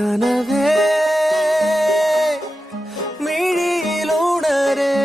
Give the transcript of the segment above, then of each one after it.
കനവേ മിഴിയിലുണരേ.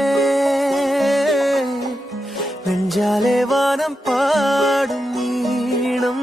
നെഞ്ചാലെ വാനം പാടും നീണം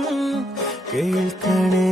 കേൾക്കണേ.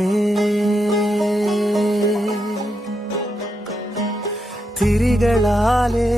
തിരികളാലേ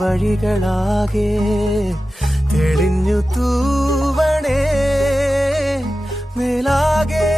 വഴികളാകെ തെളിഞ്ഞു തൂവണേ. മേലാകെ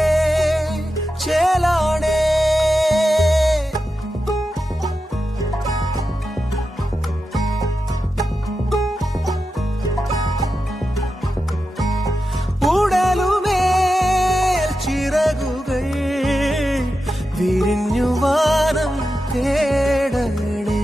വിരിഞ്ഞു വാനം തേടണേ.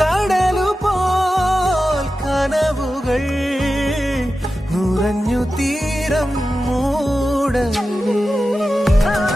കടലു പോൽ കനവുകൾ നുറഞ്ഞു തീരം മൂടണേ.